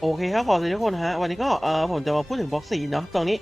โอเคครับขอสวัสดีทุกคนฮะวันนี้ก็เออผมจะมาพูดถึงบล็อกสีเนาะตรงนี้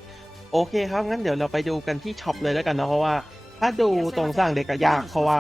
โอเคครับงั้นเดี๋ยวเราไปดูกันที่ช็อปเลยแล้วกันเนาะเพราะว่า ถ้าดูตรงสร้างเด็กก็ยากเพราะว่า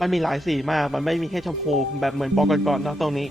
มันมีหลายสีมากมันไม่มีแค่ชมพูแบบเหมือนบล็อกก่อนๆเนาะตรงนี้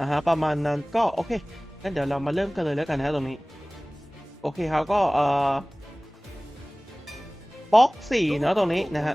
อ่าฮะประมาณนั้นก็โอเคงั้นเดี๋ยวเรามาเริ่มกันเลยแล้วกันนะตรงนี้ โอเคครับก็เอ่อบล็อกสี่เนาะตรงนี้นะฮะ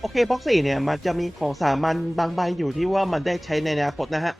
โอเคบล็อกสี่เนี่ยมันจะมีของสามัญบางใบอยู่ที่ว่ามันได้ใช้ในอนาคตนะฮะ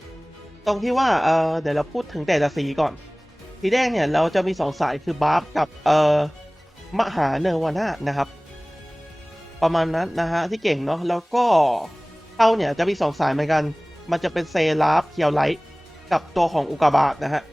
ตรงที่ว่าเออเดี๋ยวเราพูดถึงแต่ละสีก่อน สีแดงเนี่ยเราจะมีสองสายคือบาร์ฟกับเอ่อมหาเนวานานะครับ ประมาณนั้นนะฮะที่เก่งเนาะแล้วก็เท่าเนี่ยจะมีสองสายเหมือนกัน มันจะเป็นเซราฟเคียวไลท์กับตัวของอุกาบาตนะฮะ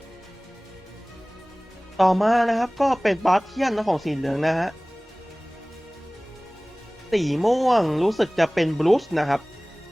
ต่อมานะครับก็เป็นบาร์เทียนของสีเหลืองนะฮะสีม่วงรู้สึกจะเป็นบลูสนะครับ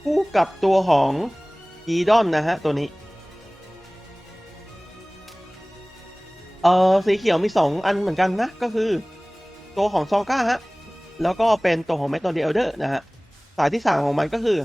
คู่กับตัวของกีดอนนะฮะตัวนี้ เออสีเขียวมี 2 อันเหมือนกันนะ ก็คือ ตัวของซอก้าฮะ แล้วก็เป็นตัวของแมตโตเดลเดอร์นะฮะ สายที่ 3 ของมันก็คือ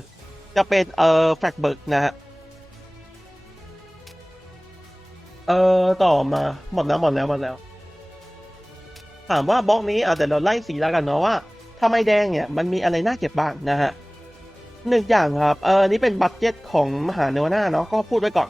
จะเป็นเอ่อแฟกเบิร์กนะฮะ เอ่อต่อมาหมดแล้วหมดแล้วหมดแล้ว ถามว่าบล็อกนี้อะแต่เราไล่สีแล้วกันเนาะว่าถ้าไม่แดงเนี่ยมันมีอะไรน่าเก็บบ้างนะฮะหนึ่งอย่างครับ เออนี่เป็นบัตเจ็ตของมหาเนวาน่าเนาะก็พูดไว้ก่อน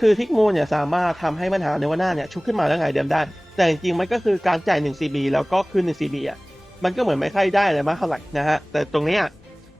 คือทิกมูลเนี่ยสามารถทำให้มหาเนวาน่าเนี่ยชุบขึ้นมาแล้วไงเดิมได้ แต่จริงๆมันก็คือการจ่าย1 CB แล้วก็คืน1 CB อะมันก็เหมือนไม่ค่อยได้อะไรมากเท่าไหร่นะฮะแต่ตรงนี้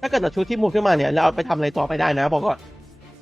ถ้าเกิดเราชุบทิกมูลขึ้นมาเนี่ยเราเอาไปทำอะไรต่อไปได้นะบอกก่อน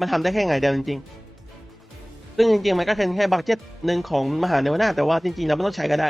มันทำได้แค่ไงเดียวจริงๆซึ่งจริงๆมันก็เป็นแค่บัตเจ็ตหนึ่งของมหาเนวนาแต่ว่าจริงๆเราไม่ต้องใช้ก็ได้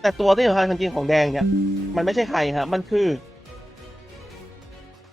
แต่ตัวที่สำคัญจริงๆของแดงเนี่ย มันไม่ใช่ใครครับมันคือ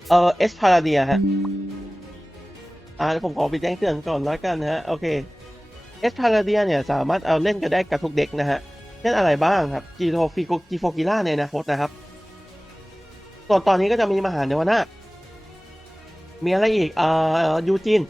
เอ่อเอสพาราเดียฮะ อ่าเดี๋ยวผมขอไปแจ้งเตือนก่อนแล้วกันนะฮะโอเคเอสพาราเดียเนี่ยสามารถเอาเล่นกันได้กับทุกเด็กนะฮะเช่นอะไรบ้างครับจีโทฟิโกจีโฟกิล่าในอนาคตนะครับส่วนตอนนี้ก็จะมีมหาเนวาน่ามีอะไรอีกอ่ายูจีน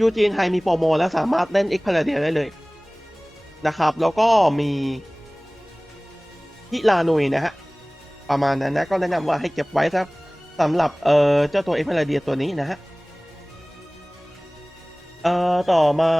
ยูจีนไฮมีโปรโมแล้วสามารถเล่นเอ็กพาราเดียได้เลยนะครับ แล้วก็มีฮิลานุยนะฮะประมาณนั้นนะก็แนะนำว่าให้เก็บไว้ครับสำหรับเอ่อเจ้าตัวเอฟเฟลเดียตัวนี้นะฮะ เอ่อต่อมา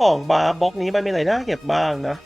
ของบาร์บล็อกนี้มันมีอะไรน่าเก็บบ้างนะ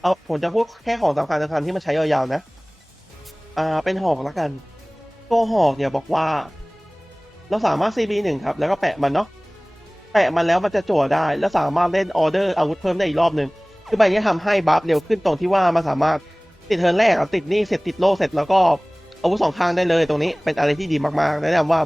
เอาผมจะพูดแค่ของสำคัญสำคัญที่มันใช้ยาวๆนะ อ่าเป็นหอกแล้วกัน ตัวหอกเนี่ยบอกว่า เราสามารถ CB หนึ่งครับ แล้วก็แปะมันเนาะแปะมันแล้วมันจะจั่วได้ แล้วสามารถเล่นออเดอร์อาวุธเพิ่มได้อีกรอบหนึ่งคือใบนี้ทำให้บัฟเร็วขึ้นตรงที่ว่ามันสามารถติดเทิร์นแรกติดนี่เสร็จติดโล่เสร็จแล้วก็อาวุธสองข้างได้เลยตรงนี้เป็นอะไรที่ดีมากๆแนะนำว่า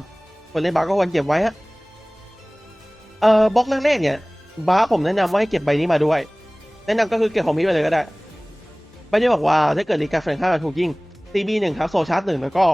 คนเล่นบัฟก็ควรเก็บไว้ฮะ เอ่อบล็อกแรกๆเนี่ยบัฟผมแนะนำว่าให้เก็บใบนี้มาด้วย แนะนำก็คือเก็บของมิดไปเลยก็ได้ใบนี้บอกว่าถ้าเกิดรีการแฟนข้าถูกยิง CB หนึ่งครับโซชาร์จหนึ่งแล้วก็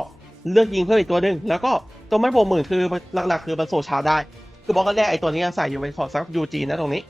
เลือกยิงเพิ่มอีกตัวหนึ่งแล้วก็ตัวมันโบวกหมื่นคือหลักๆ คือมันโซชาร์จได้ คือบล็อกแรกไอตัวนี้ยังใส่อยู่เป็นของซักยูจีนะตรงนี้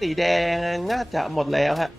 สีแดงน่าจะหมดแล้วฮะ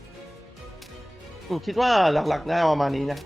ผมคิดว่าหลักๆหน้าประมาณนี้นะ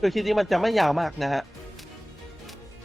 คือคลิปนี้มันจะไม่ยาวมากนะฮะ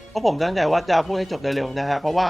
เพราะผมตั้งใจว่าจะพูดให้จบเร็วๆนะฮะเพราะว่า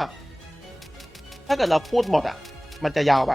ถ้าเกิดเราพูดหมดอะ มันจะยาวไป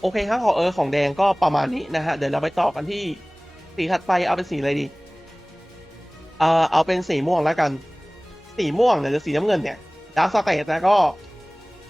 โอเคครับของเออของแดงก็ประมาณนี้นะฮะ เดี๋ยวเราไปต่อกันที่สีถัดไปเอาเป็นสีอะไรดี เอ่อเอาเป็นสีม่วงแล้วกัน สีม่วงเนี่ยหรือสีน้ำเงินเนี่ยดาร์สเตทนะก็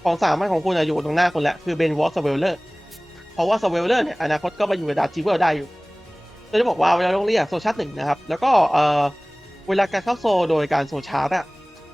ของสามารถของคุณอยู่ตรงหน้าคุณแหละ คือเบนวอสเวลเลอร์เพราะว่าสเวลเลอร์เนี่ยอนาคตก็ไปอยู่กับดาร์จิเวลได้อยู่เราจะบอกว่าเวลาลงเรียกโซชาร์หนึ่งนะครับ แล้วก็เอ่อเวลาการเข้าโซโดยการโซชาร์ตอะ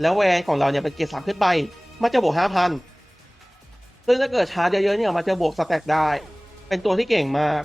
แล้วแวนของเราเนี่ยเป็นเกรดสามขึ้นไป มันจะบวกห้าพันซึ่งถ้าเกิดชาร์จเยอะๆเนี่ยมันจะบวกสแต็กได้ เป็นตัวที่เก่งมาก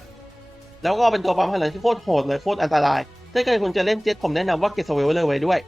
แล้วก็เป็นตัวปั๊มพลังที่โคตรโหดเลยโคตรอันตราย ถ้าเกิดคุณจะเล่นเจ็ตผมแนะนำว่าเก็บสเวลเลอร์ไว้ด้วย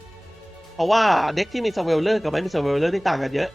เพราะว่าเด็กที่มีสเวลเลอร์กับไม่มีสเวลเลอร์ที่ต่างกันเยอะ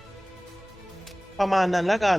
ประมาณนั้นแล้วกัน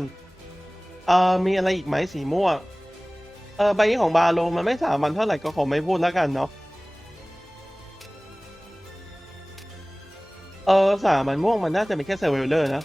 เอ่อมีอะไรอีกไหมสีม่วงเออใบนี้ของบาโลมันไม่สามันเท่าไหร่ก็ขอไม่พูดแล้วกันเนาะ ออสามันม่วงมันน่าจะเป็นแค่เซเวลเลอร์นะ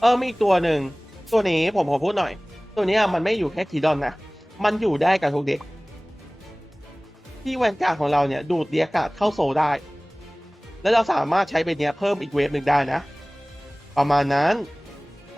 เออมีอีกตัวหนึ่งตัวนี้ผมขอพูดหน่อย ตัวนี้มันไม่อยู่แค่คีดอนนะมันอยู่ได้กับทุกเด็ก ที่แวนการ์ดของเราเนี่ยดูดเดียกาดเข้าโซได้ แล้วเราสามารถใช้เป็นเนี้ยเพิ่มอีกเวฟหนึ่งได้นะ ประมาณนั้น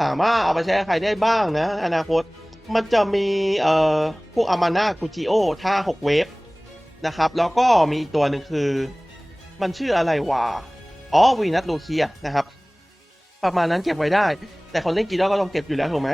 สามารถเอาไปใช้ใครได้บ้างนะ อนาคตมันจะมีเอ่อพวกอามาน่ากูจิโอท่า 6 เวฟนะครับ แล้วก็มีอีกตัวหนึ่งคือ มันชื่ออะไรวะ อ๋อวีนัสโลเคียนะครับ ประมาณนั้นเก็บไว้ได้ แต่คนเล่นกีดอนก็ต้องเก็บอยู่แล้วถูกไหม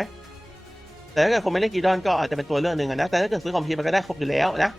แต่ถ้าเกิดคนไม่เล่นกีดอนก็อาจจะเป็นตัวเลือกหนึ่งนะ แต่ถ้าเกิดซื้อคอมพิวมันก็ได้ครบอยู่แล้วนะ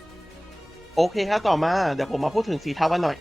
โอเคครับต่อมาเดี๋ยวผมมาพูดถึงสีเทากันหน่อย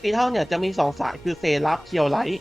สีเทาเนี่ยจะมีสองสายคือเซราฟเคียวไลท์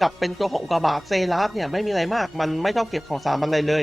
กับเป็นตัวของกกาบาตเซราฟเนี่ยไม่มีอะไรมาก มันไม่ต้องเก็บของสามันอะไรเลย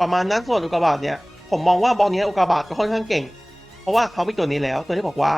ประมาณนั้นส่วนอุกกาบาตเนี่ยผมมองว่าบอลนี้อุกกาบาตก็ค่อนข้างเก่ง เพราะว่าเขามีตัวนี้แล้ว ตัวนี้บอกว่า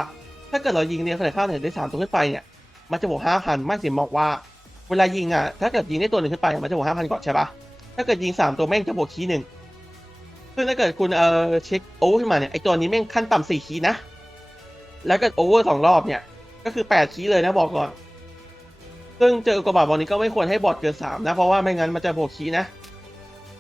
ถ้าเกิดเรายิงเนี่ยขนาดข้าวเนี่ยได้สามตัวขึ้นไปเนี่ย มันจะบวกห้าพันไม่สิบอกว่า เวลายิงอะ ถ้าเกิดยิงได้ตัวหนึ่งขึ้นไป มันจะบวกห้าพันก่อนใช่ปะถ้าเกิดยิงสามตัวแม่งจะบวกคีหนึ่งซึ่งถ้าเกิดคุณเอ่อเช็คโอเวอร์ขึ้นมาเนี่ยไอตัวนี้แม่งขั้นต่ำสี่คีนะ แล้วก็โอเวอร์สองรอบเนี่ย ก็คือแปดคีเลยนะบอกก่อน ซึ่งเจออุกกาบาตบอลนี้ก็ไม่ควรให้บอดเกินสามนะ เพราะว่าไม่งั้นมันจะบวกคีนะ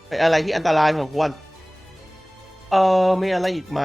เป็นอะไรที่อันตรายพอสมควรเออมีอะไรอีกไหม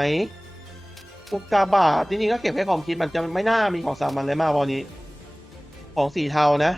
อุกกาบาตจริงๆก็เก็บให้ของคิดมันจะไม่น่ามีของสามัญเลยมากวันนี้ ของสีเทานะ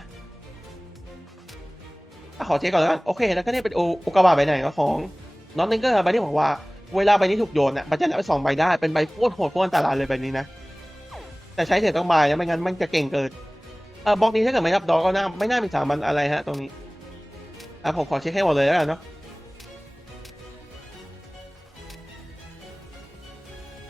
อะขอเช็คก่อนแล้วกันโอเค แล้วก็เนี่ยเป็นอุอุกกาบาตใบไหนก็ของน้องนึงก็ใบที่บอกว่าเวลาใบนี้ถูกโยนอะมันจะนับไปสองใบได้เป็นใบโคตรโหดโคตรอันตรายเลยใบนี้นะ แต่ใช้เสร็จต้องบายนะไม่งั้นมันจะเก่งเกินเออบล็อกนี้ถ้าเกิดไม่นับดอกก็น่าไม่น่ามีสามัญอะไรฮะ ตรงนี้อะผมขอเช็คให้หมดเลยแล้วกันเนาะ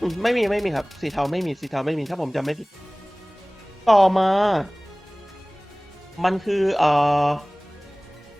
อืมไม่มีไม่มีครับ สีเทาไม่มีสีเทาไม่มีถ้าผมจำไม่ผิด ต่อมา มันคือเอ่อ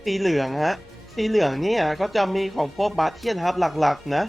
สีเหลืองฮะ สีเหลืองเนี่ยก็จะมีของพวกบาเทียนครับหลักๆนะ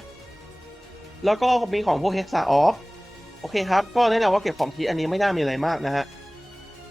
แล้วก็มีของพวกเฮกซาออฟโอเคครับ ก็แนะนำว่าเก็บของทีอันนี้ไม่น่ามีอะไรมากนะฮะ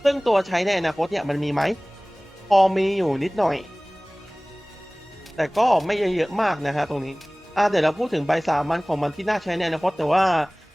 ซึ่งตัวใช้ในอนาคตเนี่ยมันมีไหมพอมีอยู่นิดหน่อย แต่ก็ไม่เยอะๆมากนะฮะตรงนี้ อ่าเดี๋ยวเราพูดถึงใบสามัญของมันที่น่าใช้ในอนาคตแต่ว่า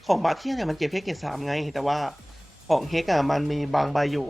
ของบาเทียเนี่ยมันเก็บแค่เกรดสามไง แต่ว่าของเฮกอะมันมีบางใบอยู่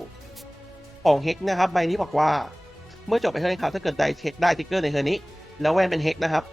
ของเฮกนะครับใบนี้บอกว่า เมื่อจบไปเท่านี้ครับถ้าเกิดได้เช็คได้ติ๊กเกอร์ในเทอร์นี้ แล้วแวนเป็นเฮกนะครับ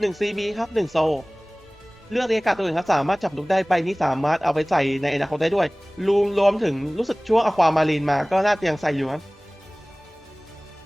หนึ่ง CB ครับหนึ่งโซเลือกเรียกกาตัวอื่นครับสามารถจับลูกได้ใบนี้สามารถเอาไปใส่ในอนาคตได้ด้วยรวมรวมถึงรู้สึกช่วงอความารีนมาก็น่าจะยังใส่อยู่ครับ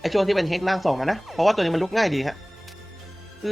ไอช่วงที่เป็นเฮกล่างสองนะเพราะว่าตัวนี้มันลุกง่ายดีฮะ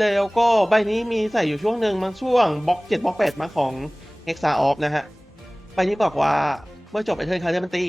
แล้วก็ใบนี้มีใส่อยู่ช่วงหนึ่งมันช่วงบล็อกเจ็ดบล็อกแปดมาของ h e x a o f นะฮะ ใบนี้บอกว่าเมื่อจบไปเทิร์นคาร์เดมันตี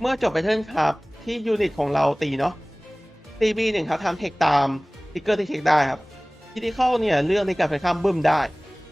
เมื่อจบไปเทิร์นครับ ที่ยูนิตของเราตีเนาะตีบีหนึ่งครับทำเทคตามติ๊กเกอร์ที่เทคได้ครับที่ที่เข้าเนี่ยเลือกในการไปข้ามบึ้มได้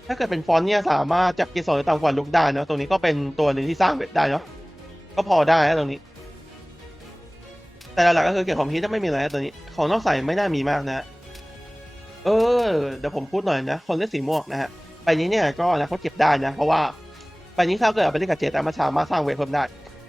ถ้าเกิดเป็นฟอนต์เนี่ยสามารถจับเกสรต่ำกว่าลุกได้เนาะตรงนี้ก็เป็นตัวหนึ่งที่สร้างเวทได้เนาะก็พอได้นะตรงนี้ แต่หลักๆก็คือเกี่ยวกับความฮิตถ้าไม่มีอะไรนะตัวนี้ ของนอกใส่ไม่น่ามีมากนะ เออเดี๋ยวผมพูดหน่อยนะ คนเล่นสีม่วงนะฮะใบนี้เนี่ยก็นะเขาเก็บได้นะ เพราะว่าใบนี้ถ้าเกิดเอาไปเล่นกับเจต่มาสามารถสร้างเวทเพิ่มได้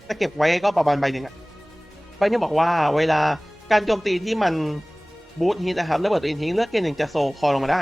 ถ้าเก็บไว้ก็ประมาณใบหนึ่งอะใบนี้บอกว่าเวลาการโจมตีที่มันบูทฮิตนะครับระเบิดตัวเองทิ้งเลือกเกรดหนึ่งจะโซคอลงมาได้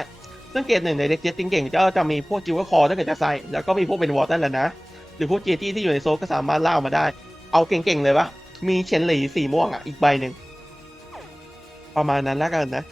ซึ่งเกรดหนึ่งในเด็กเจตติงเก่งก็จะมีพวกจิวเวอร์คอถ้าเกิดจะใส่แล้วก็มีพวกเป็นวอตนั่นแหละนะหรือพวกเจตี้ที่อยู่ในโซก็สามารถล่าออกมาได้ เอาเก่งๆเลยปะมีเชนหลีสีม่วงอะอีกใบหนึ่งประมาณนั้นแล้วกันนะ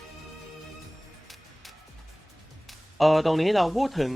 เออตรงนี้เราพูดถึง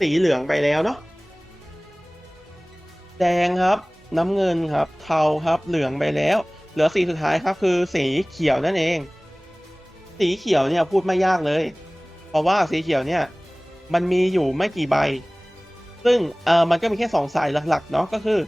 สีเหลืองไปแล้วเนาะแดงครับ น้ำเงินครับ เทาครับเหลืองไปแล้ว เหลือสีสุดท้ายครับ คือสีเขียวนั่นเอง สีเขียวเนี่ยพูดไม่ยากเลย เพราะว่าสีเขียวเนี่ย มันมีอยู่ไม่กี่ใบ ซึ่งเออมันก็มีแค่สองสายหลักๆเนาะก็คือ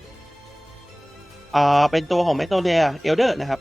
อ่าเป็นตัวของแมกโนเลียเอลเดอร์นะครับ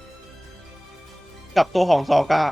กับตัวของซอกา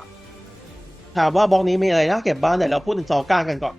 ถามว่าบล็อกนี้มีอะไรน่าเก็บบ้างเดี๋ยวเราพูดถึงซอก้ากันก่อน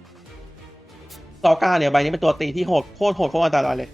ซอก้าเนี่ยใบนี้เป็นตัวตีที่โหดโคตรโหดโคตรอันตรายเลย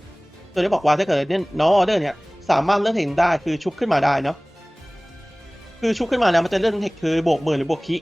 ตัวนี้บอกว่าถ้าเกิดเล่นนองออเดอร์เนี่ยสามารถเลื่อนเทคได้คือชุบขึ้นมาได้เนาะคือชุบขึ้นมาแล้วมันจะเลื่อนเทคคือบวกหมื่นหรือบวกคิ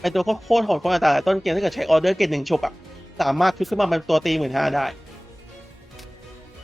ไอตัวโคตรโหดโคตรอันตรายต้นเกมถ้าเกิดใช้ออเดอร์เกตหนึ่งชุบอะสามารถชุบขึ้นมาเป็นตัวตีหมื่นห้าได้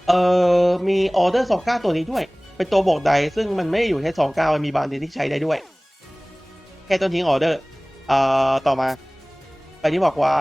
เอ่อมีออเดอร์ซอก้าตัวนี้ด้วย เป็นตัวบวกใดซึ่งมันไม่ได้อยู่แค่สองก้ามันมีบางทีที่ใช้ได้ด้วย แค่ต้นทิ้งออเดอร์เอ่อต่อมาไปนี้บอกว่า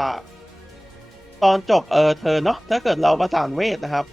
ตอนจบเออเธอเนาะถ้าเกิดเราประสานเวทนะครับ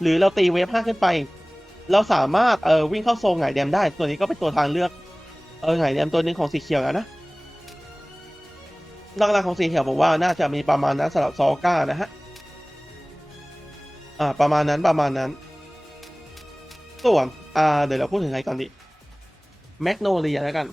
หรือเราตีเวฟห้าขึ้นไป เราสามารถเออวิ่งเข้าโซนหงายแดมได้ ตัวนี้ก็เป็นตัวทางเลือกเออหงายแดมตัวหนึงของสีเขียวแล้วนะหลักๆของสีเขียวผมว่าน่าจะมีประมาณนั้นสำหรับซอก้านะฮะอ่าประมาณนั้นประมาณนั้น ส่วนอ่าเดี๋ยวเราพูดถึงอะไรก่อนดิแมกโนเลียแล้วกัน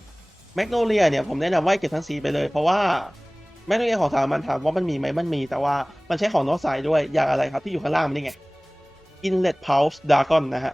แมกโนเลียเนี่ยผมแนะนำว่าเก็บทั้งสีไปเลย เพราะว่าแมกโนเลียของสามันถามว่ามันมีไหมมันมี แต่ว่ามันใช้ของนอสายด้วยอย่างอะไรครับที่อยู่ข้างล่างมันนี่ไง Inlet Pulse Dragon นะฮะ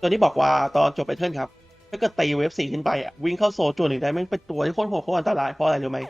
ตัวนี้บอกว่าตอนจบไปเทิร์นครับ ถ้าเกิดตีเวฟสี่ขึ้นไปอะวิ่งเข้าโซนจวนหนึ่งได้แม่งเป็นตัวที่โคตรโหดโคตรอันตรายเพราะอะไรรู้ไหม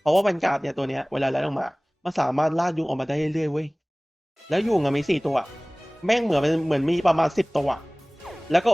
เพราะว่าบรรกาศเนี่ยตัวเนี้ยเวลาไล่ลงมา มันสามารถลากยุงออกมาได้เรื่อยๆเว้ยแล้วยุงอะมีสี่ตัว แม่งเหมือนเป็นเหมือนมีประมาณสิบตัว แล้วก็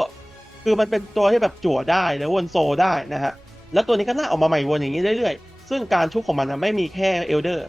คือมันเป็นตัวที่แบบจั่วได้แล้ววนโซได้นะฮะ แล้วตัวนี้ก็ลาออกมาใหม่วนอย่างนี้เรื่อยๆ ซึ่งการชุบของมันนะไม่มีแค่เอลเดอร์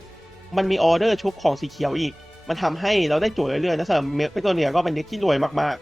มันมีออเดอร์ชุบของสีเขียวอีก มันทำให้เราได้จั่วเรื่อยๆนะสำหรับเมกโตเนียก็เป็นเด็กที่รวยมาก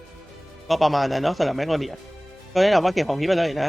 ๆ ก็ประมาณนั้นเนาะสำหรับแมกโนเนีย ก็แนะนำว่าเก็บของพี่ไปเลยนะ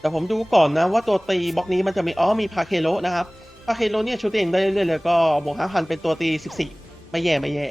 แต่ผมดูก่อนนะว่าตัวตีบล็อกนี้มันจะมีอ๋อมีพาเคโลนะครับ พาเคโลเนี่ยชุดเองได้เรื่อยๆเลยก็บวกห้าพันเป็นตัวตีสิบสี่ไม่แย่ไม่แย่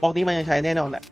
บล็อกนี้มันยังใช้แน่นอนแหละ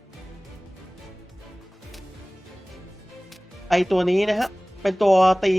ไอตัวนี้นะฮะ เป็นตัวตี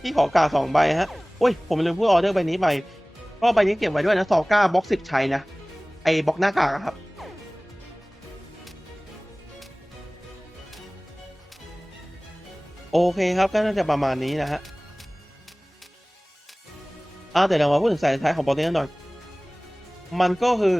ที่ขอกาสองใบฮะโอ้ย ผมลืมพูดออเดอร์ใบนี้ไปก็ใบนี้เก็บไว้ด้วยนะซอก้าบล็อกสิบใช้นะ ไอบล็อกหน้ากากครับโอเคครับก็น่าจะประมาณนี้นะฮะอ่าแต่เรามาพูดถึงสายท้ายของบอลนี้หน่อย มันก็คือ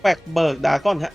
แฟกเบิร์กดากอนฮะ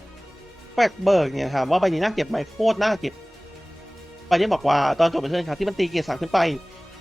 แฟกเบิร์กเนี่ยถามว่าใบนี้น่าเก็บไหมโคตรน่าเก็บใบนี้บอกว่าตอนจบเป็นเทิร์นครับที่มันตีเกียร์สามขึ้นไป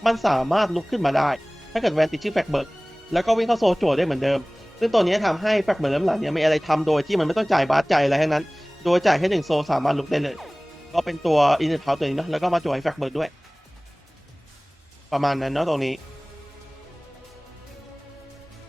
มันสามารถลุกขึ้นมาได้ ถ้าเกิดแวนติดชื่อแฟกเบิร์กแล้วก็วิ่งเข้าโซโจได้เหมือนเดิม ซึ่งตัวนี้ทำให้แฟกเบิร์กเริ่มหลังเนี่ยไมีอะไรทำโดยที่มันไม่ต้องจ่ายบาสจ่ายอะไรทั้งนั้น โดยจ่ายแค่หนึ่งโซสามารถลุกได้เลย ก็เป็นตัวอินเ r อร์พาวตัวนี้เนาะแล้วก็มาจอยแฟกเบิร์ดด้วย ประมาณนั้นเนาะตรงนี้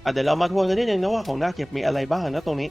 อะเดี๋ยวเรามาทวนกันนิดนึงนะว่าของหน้าเก็บมีอะไรบ้างนะตรงนี้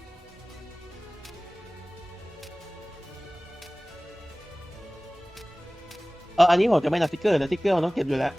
เอออันนี้ผมจะไม่นับสติกเกอร์นะสติกเกอร์มันต้องเก็บอยู่แล้ว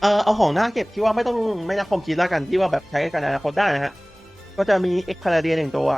เออเอาของหน้าเก็บที่ว่าไม่ต้องไม่นับคอมคิดแล้วกันที่ว่าแบบใช้กันในอนาคตได้นะฮะ ก็จะมีเอ็กพาราเดียหนึ่งตัว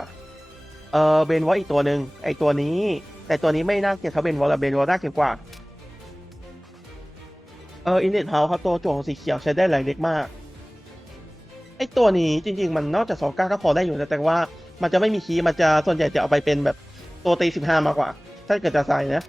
เออเบนวอลอีกตัวหนึ่งไอตัวนี้ แต่ตัวนี้ไม่น่าเก็บเท่าเบนวอลแต่เบนวอลน่าเก็บกว่า เอออินเด็ดเฮาครับตัวโจงสีเขียวใช้ได้หลายเด็กมากไอตัวนี้จริง ๆ มันนอกจากสองก้าก็พอได้อยู่นะแต่ว่ามันจะไม่มีคีย์มันจะส่วนใหญ่จะเอาไปเป็นแบบ ตัวตีสิบห้ามากกว่า ถ้าเกิดจะใส่นะ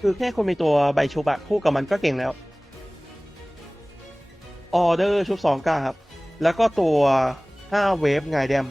คือแค่คุณมีตัวใบชุบอะคู่กับมันก็เก่งแล้ว ออเดอร์ชุบสองก้าครับ แล้วก็ตัวห้าเวฟไงแดม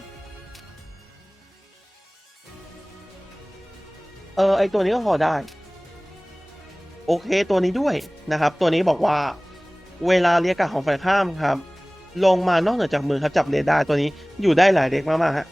เออไอตัวนี้ก็พอได้ โอเคตัวนี้ด้วยนะครับ ตัวนี้บอกว่าเวลาเรียกกาของฝ่ายข้ามครับ ลงมานอกเหนือจากมือครับจับเดได้ตัวนี้อยู่ได้หลายเด็กมากๆฮะ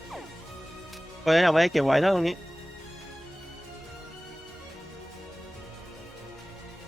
ก็แนะนำไว้เก็บไว้นะตรงนี้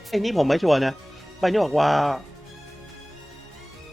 ไอ้นี่ผมไม่ชัวร์นะใบนี้บอกว่า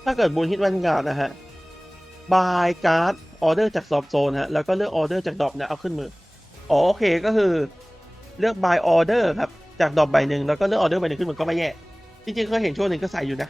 ถ้าเกิดบุญฮิตวันการ์ดนะฮะบายการ์ดออเดอร์จากซอฟโซนฮะแล้วก็เลือกออเดอร์จากดอปนะเอาขึ้นมืออ๋อโอเคก็คือเลือก buy order ครับจากดอปใบหนึ่งแล้วก็เลือกออเดอร์ใบหนึ่งขึ้นมันก็ไม่แย่จริงๆเคยเห็นช่วงหนึ่งก็ใส่อยู่นะ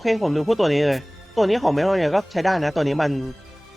เคผมลืมพูดตัวนี้เลย ตัวนี้ของเมโลเนี่ยก็ใช้ได้นะ ตัวนี้มัน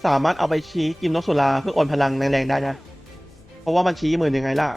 สามารถเอาไปชี้กิมนกสุราเพื่อโอนพลังแรงๆได้นะ เพราะว่ามันชี้มือยังไงล่ะ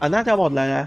อะน่าจะหมดแล้วนะ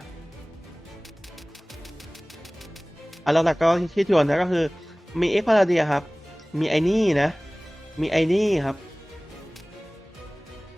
อะแล้วหลักก็ที่ทวนนะก็คือมีเอ็กพาราเดียครับ มีไอ้นี่นะ มีไอ้นี่ครับ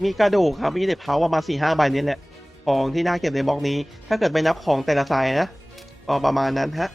มีกระดูกครับ มีเด็ดเผาประมาณสี่ห้าใบนี้แหละ ของที่น่าเก็บในบล็อกนี้ ถ้าเกิดไปนับของแต่ละสายนะก็ประมาณนั้นฮะ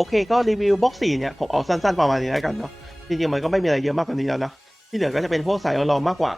โอเคก็รีวิวบล็อกสี่เนี่ยผมเอาสั้นๆประมาณนี้แล้วกันเนาะจริงๆมันก็ไม่มีอะไรเยอะมากกว่านี้แล้วนะที่เหลือก็จะเป็นพวกสายรอมากกว่า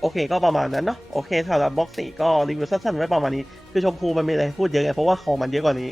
โอเคก็ประมาณนั้นเนาะโอเคสำหรับบล็อกสี่ก็รีวิวสั้นๆไว้ประมาณนี้คือชมพูมันมีอะไรพูดเยอะไงเพราะว่าของมันเยอะกว่านี้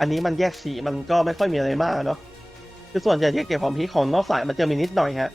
อันนี้มันแยกสีมันก็ไม่ค่อยมีอะไรมากเนาะคือส่วนใหญ่ที่เก็บของพีของนอกสายมันจะมีนิดหน่อยฮะ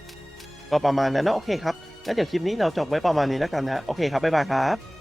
ก็ประมาณนั้นเนาะโอเคครับงั้นเดี๋ยวคลิปนี้เราจบไว้ประมาณนี้แล้วกันนะโอเคครับบ๊ายบายครับ